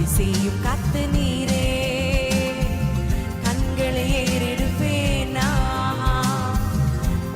ஆட்சி செய்யும் கத்து நீரே. கண்களை ஏறெடுப்பேனா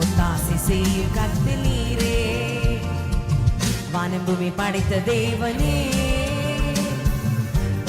ஒத்தாசி செய்யும் கத்து நீரே. வானம்பூமி படைத்த தேவனே.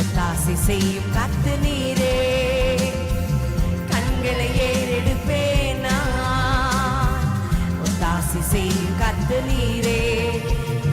ஒத்தாசி செய்யும் கத்து நீரே. கண்களை ஏறெடுப்பேனா ஒத்தாசி செய்யும் கத்து நீரே.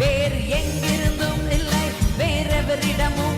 வேறு எங்கிருந்தும் இல்லை வேறெவரிடமும்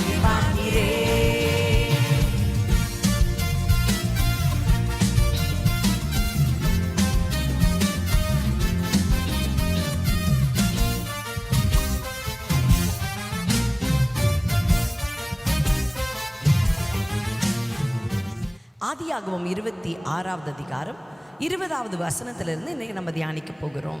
ஆதியாகவும் இருபத்தி ஆறாவது அதிகாரம் இருபதாவது வசனத்திலிருந்து இன்றைக்கி நம்ம தியானிக்க போகிறோம்.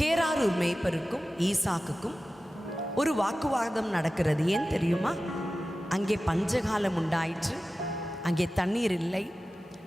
கேராரூர் மேய்ப்பருக்கும் ஈசாக்குக்கும் ஒரு வாக்குவாதம் நடக்கிறது. ஏன் தெரியுமா? அங்கே பஞ்சகாலம் உண்டாயிற்று. அங்கே தண்ணீர் இல்லை.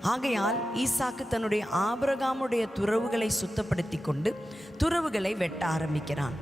ஆகையால் ஈசாக்கு தன்னுடைய ஆபரகாமுடைய துறவுகளை சுத்தப்படுத்தி கொண்டு துறவுகளை வெட்ட ஆரம்பிக்கிறான்.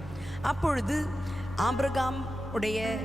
அப்பொழுது ஆபிரகாம் உடைய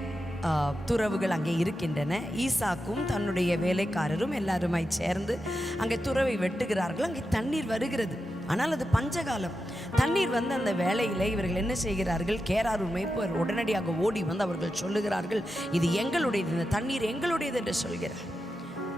துறவுகள் அங்கே இருக்கின்றன. ஈசாக்கும் தன்னுடைய வேலைக்காரரும் எல்லாருமாய் சேர்ந்து அங்கே துறவை வெட்டுகிறார்கள். அங்கே தண்ணீர் வருகிறது. ஆனால் அது பஞ்சகாலம். தண்ணீர் வந்து அந்த வேலையில் இவர்கள் என்ன செய்கிறார்கள்? கேராரூர் மேய்ப்பவர் உடனடியாக ஓடி வந்து அவர்கள் சொல்லுகிறார்கள் இது எங்களுடையது. இந்த தண்ணீர் எங்களுடையது என்று சொல்கிறார்.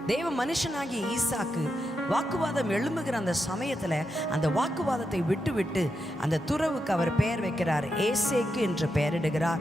தேவ மனுஷனாகிய ஈசாக்கு வாக்குவாதம் எழும்புகிற அந்த சமயத்தில் அந்த வாக்குவாதத்தை விட்டுவிட்டு அந்த துறவுக்கு அவர் பெயர் வைக்கிறார். ஏசேக்கு என்று பெயரிடுகிறார்.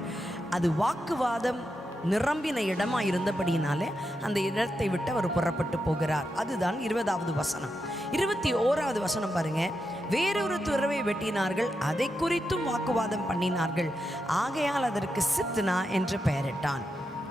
அது வாக்குவாதம் நிரம்பின இடமா இருந்தபடியினாலே அந்த இடத்தை விட்டு அவர் புறப்பட்டு போகிறார். அதுதான் இருபதாவது வசனம். இருபத்தி ஓராவது வசனம் பாருங்க. வேறொரு துறவை வெட்டினார்கள். அதை குறித்தும் வாக்குவாதம் பண்ணினார்கள். ஆகையால் அதற்கு சித்னா என்று பெயரிட்டான்.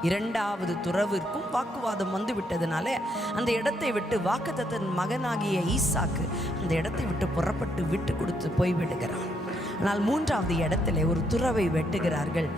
இரண்டாவது துறவிற்கும் வாக்குவாதம் வந்து விட்டதுனால அந்த இடத்தை விட்டு வாக்குத்தத்தன் மகனாகிய ஈசாக்கு அந்த இடத்தை விட்டு புறப்பட்டு விட்டு கொடுத்து போய்விடுகிறான் ஆனால் மூன்றாவது இடத்துல ஒரு துறவை வெட்டுகிறார்கள்.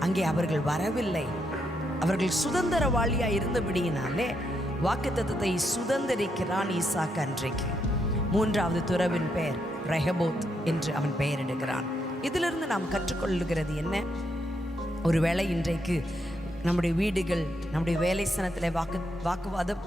அங்கே அவர்கள் வரவில்லை. அவர்கள் சுதந்திரவாளியாக இருந்தபடியினாலே வாக்குத்தத்தத்தை சுதந்திரிக்கிறான் ஈசாக்கு அன்றைக்கு. மூன்றாவது துறவின் பெயர் ரெஹபோத் என்று அவன் பெயரிடுகிறான். இதிலிருந்து நாம் கற்றுக்கொள்ளுகிறது என்ன? ஒருவேளை இன்றைக்கு நம்முடைய வீடுகள் நம்முடைய வேலை ஸ்தலத்தில் வாக்கு வாக்குவாதம்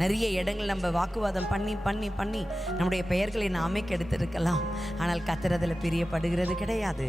நிறைய இடங்கள் நம்ம வாக்குவாதம் பண்ணி பண்ணி பண்ணி நம்முடைய பெயர்களை நாமே கெடுத்திருக்கலாம். ஆனால் கத்திரதில் பிரியப்படுகிறது கிடையாது.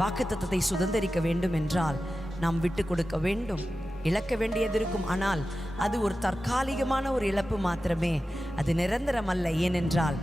வாக்குத்தத்தத்தை சுதந்திரிக்க வேண்டும் என்றால் நாம் விட்டு கொடுக்க வேண்டும். இழக்க வேண்டியது இருக்கும். ஆனால் அது ஒரு தற்காலிகமான ஒரு இழப்பு மாத்திரமே. அது நிரந்தரம் அல்ல. ஏனென்றால்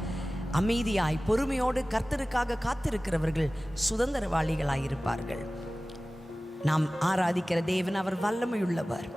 அமைதியாய் பொறுமையோடு கர்த்தருக்காக காத்திருக்கிறவர்கள் சுதந்திரவாளிகளாயிருப்பார்கள். இருப்பார்கள் நாம் ஆராதிக்கிற தேவன் அவர் வல்லமையுள்ளவர்.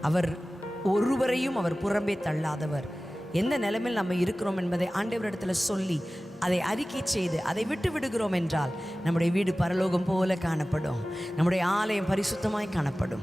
அவர் ஒருவரையும் அவர் புறம்பே தள்ளாதவர். எந்த நிலைமையில் நம்ம இருக்கிறோம் என்பதை ஆண்டவரிடத்தில் சொல்லி அதை அறிக்கை செய்து அதை விட்டு விடுகிறோம் என்றால் நம்முடைய வீடு பரலோகம் போல காணப்படும். நம்முடைய ஆலயம் பரிசுத்தமாய் காணப்படும்.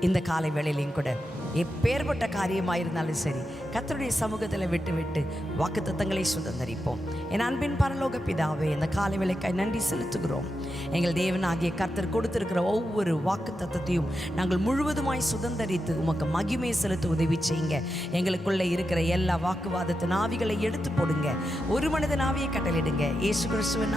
இந்த காலை வேளையிலையும் கூட எப்பேற்பட்ட காரியமாக இருந்தாலும் சரி கர்த்தருடைய சமூகத்தில் விட்டு விட்டு வாக்குத்தத்தங்களை சுதந்திரிப்போம். என் அன்பின் பரலோக பிதாவே இந்த காலை விலைக்காய் நன்றி செலுத்துகிறோம். எங்கள் தேவனாகிய கர்த்தர் கொடுத்திருக்கிற ஒவ்வொரு வாக்குத்தத்தத்தையும் நாங்கள் முழுவதுமாய் சுதந்திரித்து உமக்கு மகிமை செலுத்த உதவி செய்யுங்க. எங்களுக்குள்ளே இருக்கிற எல்லா வாக்குவாதத்தின் ஆவிகளை எடுத்து போடுங்க. ஒரு மனிதன் ஆவியை கட்டளிடுங்க இயேசு கிறிஸ்துவின்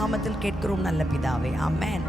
நாமத்தில் கேட்கிறோம் நல்ல பிதாவே. ஆமேன்.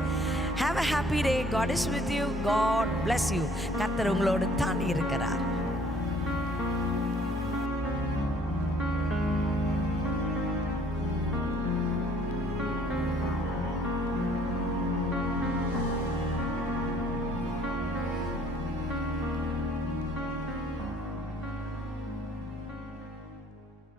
Have a happy day God is with you God bless you கத்தர் உங்களோடு தான் இருக்கிறார்.